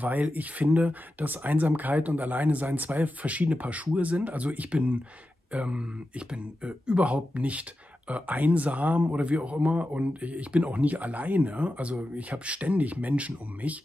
weil ich finde, dass Einsamkeit und Alleine sein zwei verschiedene Paar Schuhe sind. Also ich bin, ähm, ich bin äh, überhaupt nicht äh, einsam oder wie auch immer und ich, ich bin auch nicht alleine. Also ich habe ständig Menschen um mich.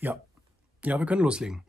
Ja, ja, wir können loslegen.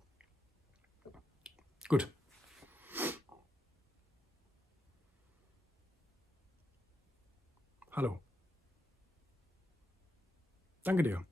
Gut. Hallo. Danke dir.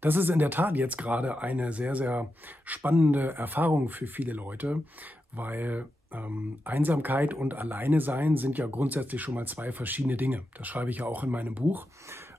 Das ist in der Tat jetzt gerade eine sehr, sehr spannende Erfahrung für viele Leute, weil ähm, Einsamkeit und Alleine sein sind ja grundsätzlich schon mal zwei verschiedene Dinge. Das schreibe ich ja auch in meinem Buch,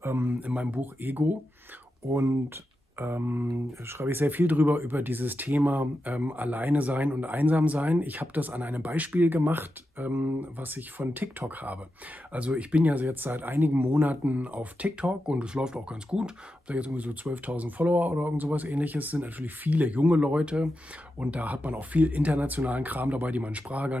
ähm, in meinem Buch Ego. Und ähm, schreibe ich sehr viel drüber, über dieses Thema ähm, Alleine sein und einsam sein. Ich habe das an einem Beispiel gemacht, ähm, was ich von TikTok habe. Also ich bin ja jetzt seit einigen Monaten auf TikTok und es läuft auch ganz gut. Ob da jetzt irgendwie so 12.000 Follower oder irgend sowas ähnliches sind natürlich viele junge Leute und da hat man auch viel internationalen Kram dabei, die man Sprache gar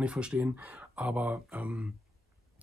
nicht verstehen. Aber ähm,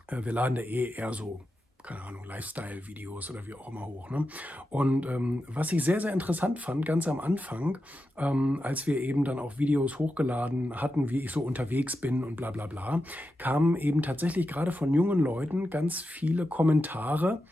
äh, wir laden da eh eher so keine Ahnung, Lifestyle-Videos oder wie auch immer hoch. Ne? Und ähm, was ich sehr, sehr interessant fand, ganz am Anfang, ähm, als wir eben dann auch Videos hochgeladen hatten, wie ich so unterwegs bin und bla bla bla, kamen eben tatsächlich gerade von jungen Leuten ganz viele Kommentare,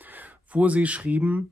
wo sie schrieben,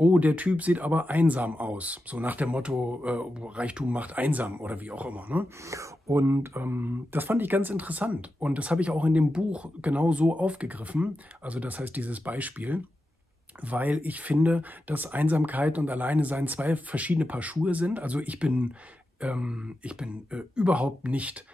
oh, der Typ sieht aber einsam aus. So nach dem Motto, äh, Reichtum macht einsam oder wie auch immer. Ne? Und ähm, das fand ich ganz interessant. Und das habe ich auch in dem Buch genau so aufgegriffen. Also das heißt dieses Beispiel weil ich finde, dass Einsamkeit und Alleine sein zwei verschiedene Paar Schuhe sind. Also ich bin, ähm, ich bin äh, überhaupt nicht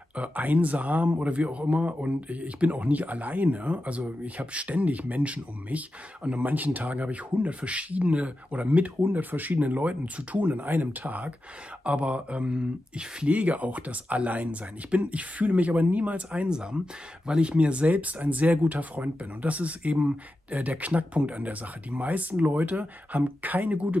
einsam oder wie auch immer und ich bin auch nicht alleine. Also ich habe ständig Menschen um mich und an manchen Tagen habe ich hundert verschiedene oder mit hundert verschiedenen Leuten zu tun an einem Tag. Aber ähm, ich pflege auch das Alleinsein. Ich bin, ich fühle mich aber niemals einsam, weil ich mir selbst ein sehr guter Freund bin. Und das ist eben äh, der Knackpunkt an der Sache. Die meisten Leute haben keine gute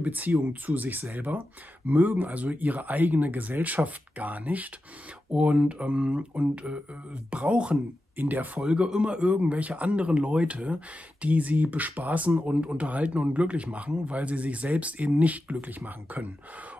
Beziehung zu sich selber, mögen also ihre eigene Gesellschaft gar nicht und, ähm, und äh, brauchen in der Folge immer irgendwelche anderen Leute, die sie bespaßen und unterhalten und glücklich machen, weil sie sich selbst eben nicht glücklich machen können.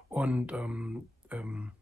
Und ähm, ähm,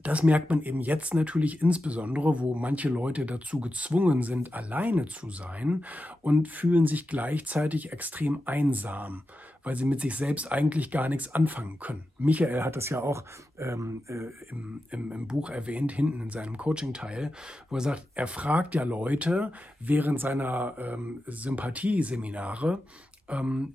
das merkt man eben jetzt natürlich insbesondere, wo manche Leute dazu gezwungen sind, alleine zu sein und fühlen sich gleichzeitig extrem einsam, weil sie mit sich selbst eigentlich gar nichts anfangen können. Michael hat das ja auch ähm, äh, im, im, im, Buch erwähnt, hinten in seinem Coaching-Teil, wo er sagt, er fragt ja Leute während seiner ähm, Sympathieseminare, ähm,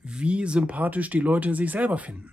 wie sympathisch die Leute sich selber finden.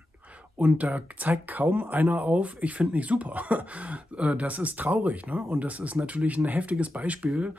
Und da zeigt kaum einer auf, ich finde mich super. Äh, das ist traurig. Ne? Und das ist natürlich ein heftiges Beispiel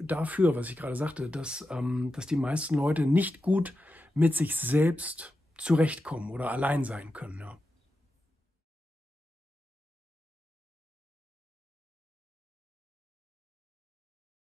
dafür, was ich gerade sagte, dass, ähm, dass die meisten Leute nicht gut mit sich selbst zurechtkommen oder allein sein können. Ja.